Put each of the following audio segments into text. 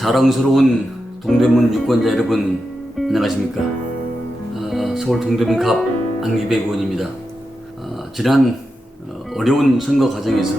자랑스러운 동대문 유권자 여러분 안녕하십니까? 아, 서울 동대문 갑 안기백 의원입니다. 아, 지난 어, 어려운 선거 과정에서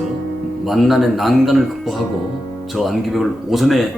만난의 난관을 극복하고 저 안기백을 오선에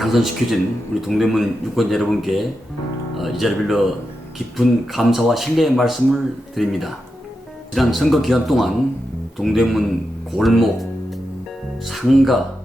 당선시켜준 우리 동대문 유권자 여러분께 어, 이 자리 빌려 깊은 감사와 신뢰의 말씀을 드립니다. 지난 선거 기간 동안 동대문 골목, 상가,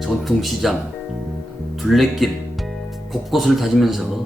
전통시장, 둘레길 곳곳을 다니면서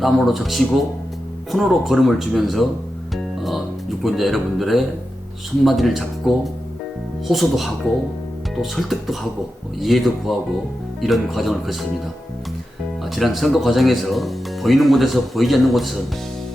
땀으로 적시고 혼으로 걸음을 주면서 어, 유권자 여러분들의 손마디를 잡고 호소도 하고 또 설득도 하고 이해도 구하고 이런 과정을 거쳤습니다. 아, 지난 선거 과정에서 보이는 곳에서 보이지 않는 곳에서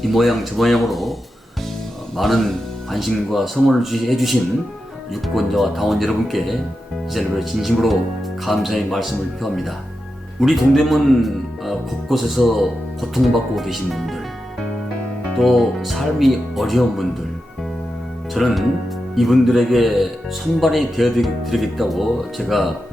이 모양 저 모양으로 어, 많은 관심과 성원을 해주신 유권자와 당원 여러분께 이 자리로 진심으로 감사의 말씀을 표합니다. 우리 동대문 어, 곳곳에서 고통받고 계신 분들, 또 삶이 어려운 분들, 저는 이분들에게 손발이 되어드리겠다고 제가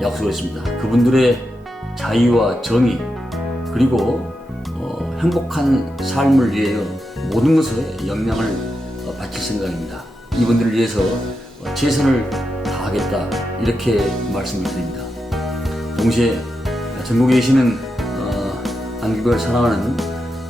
약속했습니다. 그분들의 자유와 정의 그리고 어, 행복한 삶을 위하여 모든 것에 영향을 어, 바칠 생각입니다. 이분들을 위해서 어, 최선을 다하겠다 이렇게 말씀을 드립니다. 동시에 전국에 계시는 어, 안기부를 사랑하는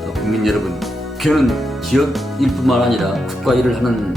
어, 국민 여러분, 국회는 지역 일 뿐만 아니라 국가 일을 하는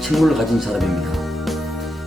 책무를 가진 사람입니다.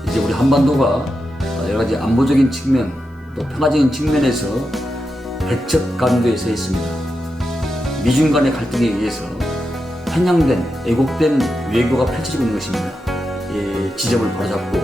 이제 우리 한반도가 어, 여러 가지 안보적인 측면 또 평화적인 측면에서 백척 간도에 서 있습니다. 미중 간의 갈등에 의해서 편향된 왜곡된 외교가 펼쳐지고 있는 것입니다. 이 지점을 바로잡고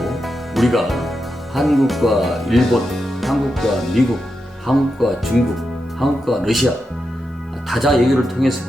우리가 한국과 일본, 한국과 미국, 한국과 중국, 한국과 러시아 다자 외교를 통해서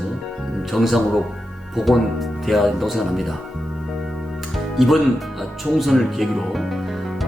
정상으로 복원돼야 한다고 생각합니다. 이번 총선을 계기로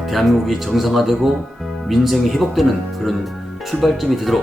대한민국이 정상화되고 민생이 회복되는 그런 출발점이 되도록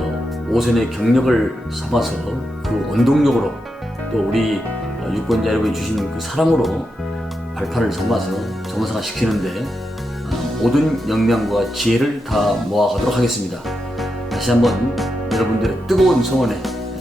어, 오선의 경력을 삼아서 그 원동력으로 또 우리 어, 유권자 여러분이 주신 그 사랑으로 발판을 삼아서 정상화 시키는데 어, 모든 역량과 지혜를 다 모아가도록 하겠습니다. 다시 한번 여러분들의 뜨거운 성원에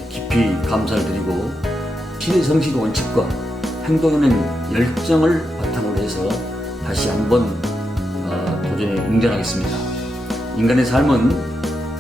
깊이 감사를 드리고 신의 성실 원칙과 행동에는 열정을 바탕으로 해서 다시 한번 어, 도전에 응전하겠습니다. 인간의 삶은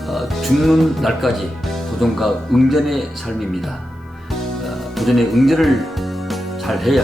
어, 죽는 날까지 도전과 응전의 삶입니다. 어, 도전의 응전을 잘 해야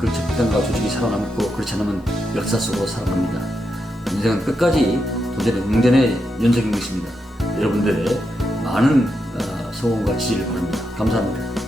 그 집단과 조직이 살아남고 그렇지 않으면 역사 속으로 살아납니다. 인생은 끝까지 도전의 응전의 연속인 것입니다. 여러분들의 많은 어, 소원과 지지를 바랍니다. 감사합니다.